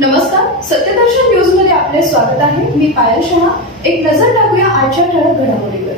नमस्कार सत्यदर्शन न्यूजमध्ये आपले स्वागत आहे. मी पायल शहा. एक नजर टाकूया आजच्या ठळक घडामोडीवर.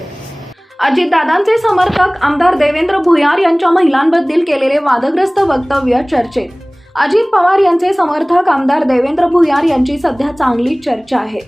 अजितदादांचे समर्थक आमदार देवेंद्र भुयार यांच्या महिलांबद्दल केलेले वादग्रस्त वक्तव्य चर्चेत. अजित पवार यांचे समर्थक आमदार देवेंद्र भुयार यांची सध्या चांगली चर्चा आहे.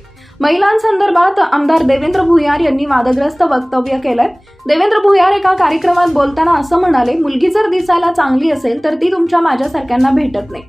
महिलांसंदर्भात आमदार देवेंद्र भुयार यांनी वादग्रस्त वक्तव्य केलंय. देवेंद्र भुयार एका कार्यक्रमात बोलताना असं म्हणाले मुलगी जर दिसायला चांगली असेल तर ती तुमच्या माझ्यासारख्यांना भेटत नाही.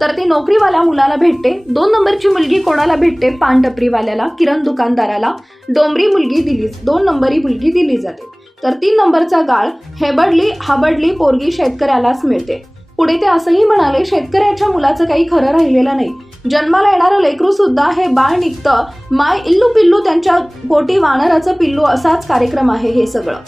तर ती नोकरीवाल्या मुलाला भेटते. दोन नंबरची मुलगी कोणाला भेटते? पानटपरीवाल्याला किरण दुकानदाराला. डोंबरी मुलगी दिली दोन नंबरी मुलगी दिली जाते. तर तीन नंबरचा गाळ हेबडली हाबडली पोरगी शेतकऱ्यालाच मिळते. पुढे ते असंही म्हणाले शेतकऱ्याच्या मुलाचं काही खरं राहिलेलं नाही. जन्माला येणारं लेकरू सुद्धा हे बाळ निघतं. माय इल्लू पिल्लू त्यांच्या पोटी वानराचं पिल्लू असाच कार्यक्रम आहे हे सगळं.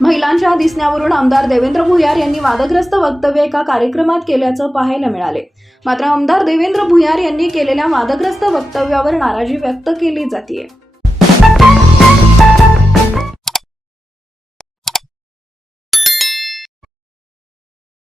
महिलांच्या दिसण्यावरून आमदार देवेंद्र भुयार यांनी वादग्रस्त वक्तव्य एका कार्यक्रमात केल्याचं पाहायला मिळाले. मात्र आमदार देवेंद्र भुयार यांनी केलेल्या वादग्रस्त वक्तव्यावर नाराजी व्यक्त केली जाते